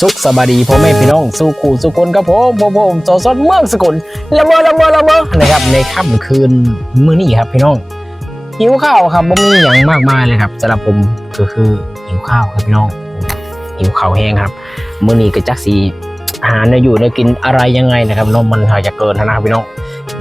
สุขสบายดีพ่อแม่พี่น้องสู่ขู่สุคนครับผมผมผมโซซอนเมืองสกุลละเมอละเมอละเมอนะครับในค่ำคืนมื้อนี้ครับพี่น้องหิวข้าวครับบ่มีอย่างมากมายเลยครับสำหรับผมก็คือหิวข้าวครับพี่น้องหิวข้าวแห้งครับมื้อนี้ก็จักสีอาหารเนี่ยอยู่เนี่ยกินอะไรยังไงนะครับเน้องมันหาจะเกินนะครับพี่น้อง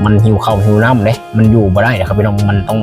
มันหิวข้าวหิวน้ำเลยมันอยู่บ่ได้นะครับพี่น้องมันต้อง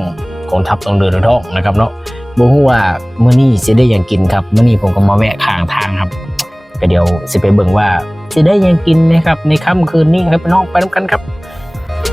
กองทัพต้องเดินด้วยท้องนะครับเนาะบ่ฮู้ว่ามื้อนี้สิได้หยังกินครับมื้อนี้ผมก็มาแวะข้างทางครับ ก็เดี๋ยวสิไปเบิ่งว่าจะได้ยังกินนะครับในค่ำคืนนี้ครับพี่น้องไปด้วยกันครับ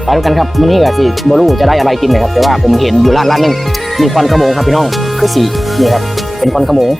ไปด้วยกันครับวันนี้ก็สิบรู้จะได้อะไรกินนะครับ แต่ว่าผมเห็นอยู่ร้านร้านหนึงมีควันขโมงครับพี่น้องคือสีนี่ครับเป็นควันขโมง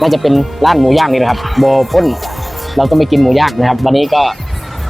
น่าจะเป็นร้านหมูย่างนี่นะครับโบพ่นเราต้องไปกินหมูย่างนะครับ วันนี้ก็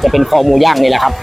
จะเป็นคอหมูย่างนี่แหละครับ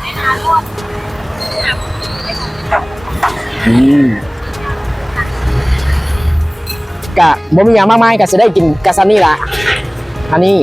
อืมกะบ่มีอย่างมากมายก็จะได้กินกะซันนี่ละ อันนี้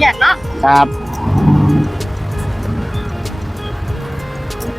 อยากเนาะครับ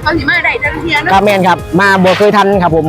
เอาสิมาได้จังเทียคเนาะรับแมนครับ มาบ่เคยทันครับ ผม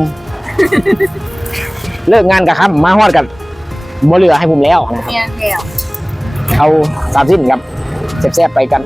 เลิกงานกับครับ มาฮอดกับบ่เหลือให้ผมแล้วนะครับเมียแก้วเอาสามสิ้นครับแซ่บๆไปกัน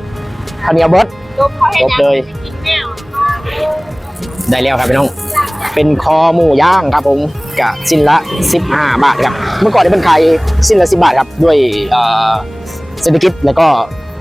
ข้าวเหนียวเบิร์ด จบพอให้จบยังเลย กินแมวได้แล้วครับพี่น้อง เป็นคอหมูย่างครับผม กับสิ้นละ 15 บาทครับ เมื่อก่อนเนี่ยเป็นขายสิ้นละ 10 บาทครับ ด้วยเอ่อเศรษฐกิจแล้วก็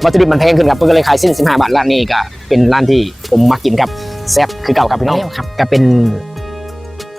วัตถุดิบมันแพงขึ้นครับเพิ่นก็เลยขายสิ้น 15 บาทร้านนี้ก็เป็นร้านที่ผมมากินครับแซ่บคือเก่าครับพี่น้องครับก็เป็น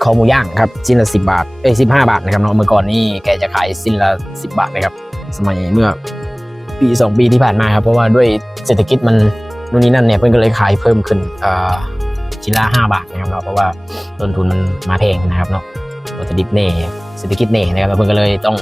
คอหมูย่างครับสิ้นละ 10 บาทเอ้ย15บาทนะครับเนาะเมื่อก่อนนี่แกจะขายสิ้นละ 10 บาทนะครับ สมัยเมื่อปี 2 ปีที่ผ่านมาครับ เพราะว่าด้วยเศรษฐกิจมันนู่นนี่นั่นเนี่ยเพิ่นก็เลยขายเพิ่มขึ้นเอ่อชิ้นละ5บาทนะครับเนาะเพราะว่าต้นทุนมันมาแพงนะครับเนาะ วัตถุดิบเน่เศรษฐกิจเน่นะครับเพิ่นก็เลยต้อง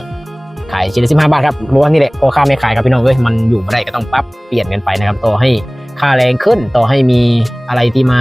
ขายชิ้นละ15บาทครับเพราะว่านี่แหละพอค่าไม่ขายครับพี่น้องเอ้ยมันอยู่ไม่ได้ก็ต้องปรับเปลี่ยนกันไปนะครับต่อให้ค่าแรงขึ้นต่อให้มีอะไรที่มา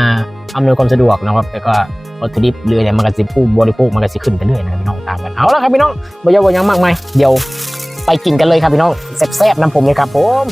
อำนวยความสะดวกนะครับแต่ก็วัตถุดิบเรือเนี่ยมันก็สิผู้บริโภคมันก็สิขึ้นไปเรื่อยนะครับพี่น้องตามกันเอาละครับพี่น้องบ่ยาวบ่ยังมากมายเดี๋ยวไปกินกันเลยครับพี่น้องแซ่บๆน้ำผมเลยครับผม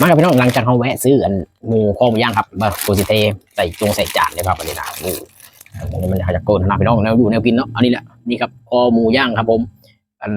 มาครับพี่น้องหลังจากเขาแวะซื้ออันหมูข้อหมูย่างครับมาโคซิเทใส่จงใส่จานเลยครับอันนี้นะนี่อันนี้มันจะโกนนะพี่น้องแนวอยู่แนวกินเนาะอันนี้แหละ นี่ครับคอหมูย่างครับ ผมอัน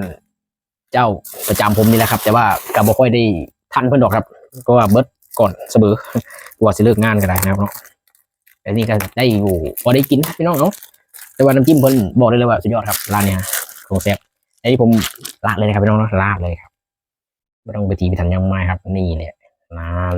เจ้าประจำผมนี่แหละครับ แต่ว่ากับ่ค่อยได้ทันเพิ่นดอกครับก็ว่าเบิดก่อนเสมอกลัวสิเลิกงานก็ได้นะครับเนาะแต่นี่ก็ได้อยู่พอได้กินครับพี่น้องเนาะแต่ว่าน้ำจิ้มเพิ่นบอกได้เลยว่าสุดยอดครับร้านเนี้ยของแซ่บไอ้นี่ผมลาดเลยนะครับพี่น้องเนาะลาดเลยครับไม่ต้องไปทีไปทันยังไม่ครับ นี่แหละนาน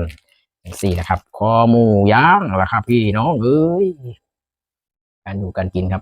สี่นะครับ คอหมูย่างละครับ พี่น้องเอ้ยการอยู่การกินครับ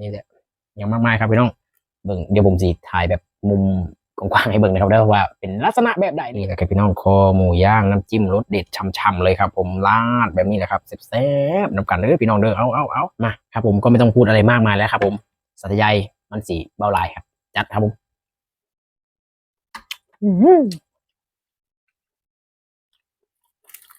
นี่แหละ ยังมากมายครับพี่น้องเบิ่งเดี๋ยวผมสีถ่ายแบบมุมกว้างๆให้เบิ่งนะครับได้ว่าเป็นลักษณะแบบใดนี่แหละครับพี่น้องคอหมูย่างน้ำจิ้มรสเด็ดช่ำๆเลยครับ ผมราดแบบนี้แหละครับแซ่บๆนำกันเด้อพี่น้องเด้อเอาเอาเอามาครับผมก็ไม่ต้องพูดอะไรมากมายแล้วครับ ผมสัตยายมันสีเบาลายครับ จัดครับผม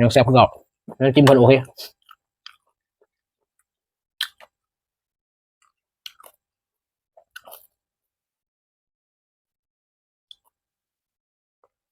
ยังแซ่บเพิ่ออกน้ำจิ้มเพิ่นโอเค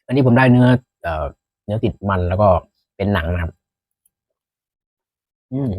อันนี้ผมได้เนื้อเอ่อเนื้อติดมันแล้วก็เป็นหนังนะครับ อืม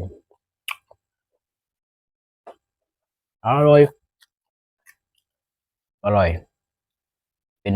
อร่อย อร่อย เป็น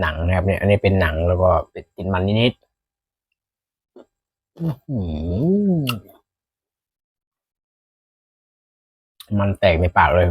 หนังนะครับ เนี่ย อันนี้เป็นหนังแล้วก็เป็นติดมันนิดๆอื้อหือมันแตกในปากเลย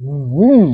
อืม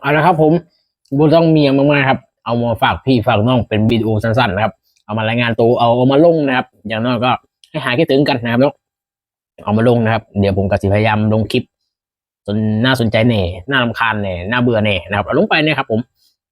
เอาละครับ ผมบุต้องมีอย่างมากๆครับ เอามาฝากพี่ฝากน้องเป็นวิดีโอสั้นๆนะครับ เอามารายงานตัวเอาเอามาลงนะครับ อย่างน้อยก็ให้หายคิดถึงกันนะครับแล้วเอามาลงนะครับ เดี๋ยวผมก็สิพยายามลงคลิปจนน่าสนใจแน่น่ารำคาญแน่น่าเบื่อแน่นะครับเอาลงไปนะครับผม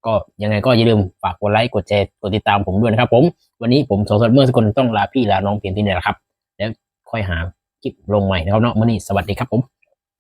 ก็ยังไงก็อย่าลืมฝากกดไลค์กดแชร์กดติดตามผมด้วยนะครับ ผมวันนี้ผมสองสัตว์เมื่อสกลต้องลาพี่ลาน้องเพียงที่นี่แหละครับ แล้วค่อยหาคลิปลงใหม่นะครับเนาะวันนี้สวัสดีครับผม